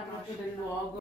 proprio del luogo.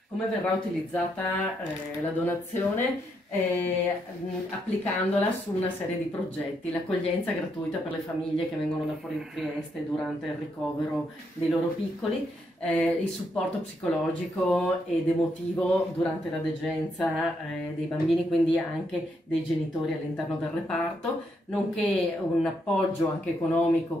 Come verrà utilizzata eh, la donazione? Eh, applicandola su una serie di progetti, l'accoglienza gratuita per le famiglie che vengono da fuori di Trieste durante il ricovero dei loro piccoli, eh, il supporto psicologico ed emotivo durante la degenza eh, dei bambini, quindi anche dei genitori all'interno del reparto, nonché un appoggio anche economico,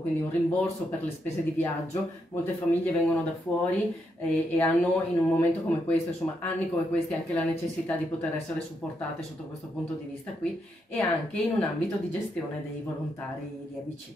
quindi un rimborso per le spese di viaggio. Molte famiglie vengono da fuori eh, e hanno in un momento come questo, insomma anni come questi, anche la necessità di poter essere supportate sotto questo punto di vista qui e anche in un ambito di gestione dei volontari di ABC.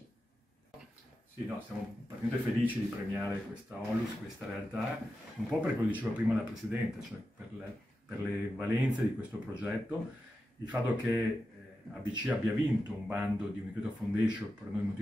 Sì, no, siamo particolarmente felici di premiare questa ONLUS, questa realtà, un po' per quello che diceva prima la Presidente, cioè per le, per le valenze di questo progetto, il fatto che eh, ABC abbia vinto un bando di Unicredito Foundation per noi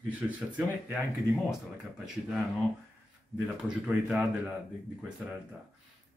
di soddisfazione e anche dimostra la capacità no, della progettualità della, de, di questa realtà.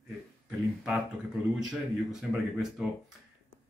E per l'impatto che produce, io sembra che questo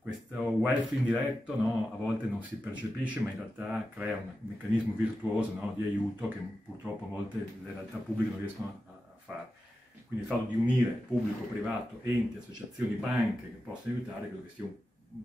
questo welfare indiretto no, a volte non si percepisce, ma in realtà crea un meccanismo virtuoso no, di aiuto che purtroppo molte le realtà pubbliche non riescono a, a fare. Quindi il fatto di unire pubblico, privato, enti, associazioni, banche che possono aiutare credo che sia un,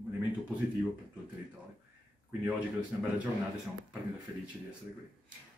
elemento positivo per tutto il territorio. Quindi oggi credo sia una bella giornata e siamo particolarmente felici di essere qui.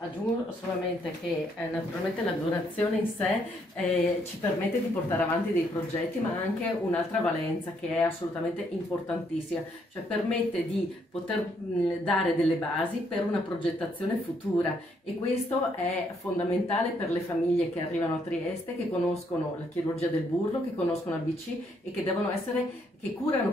Aggiungo solamente che eh, naturalmente la donazione in sé eh, ci permette di portare avanti dei progetti, ma anche un'altra valenza che è assolutamente importantissima, cioè permette di poter mh, dare delle basi per una progettazione futura. E questo è fondamentale per le famiglie che arrivano a Trieste, che conoscono la chirurgia del burro, che conoscono ABC e che devono essere che curano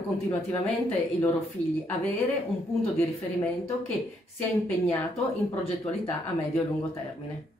continuativamente i loro figli, avere un punto di riferimento che sia impegnato in progettualità a medio e lungo termine.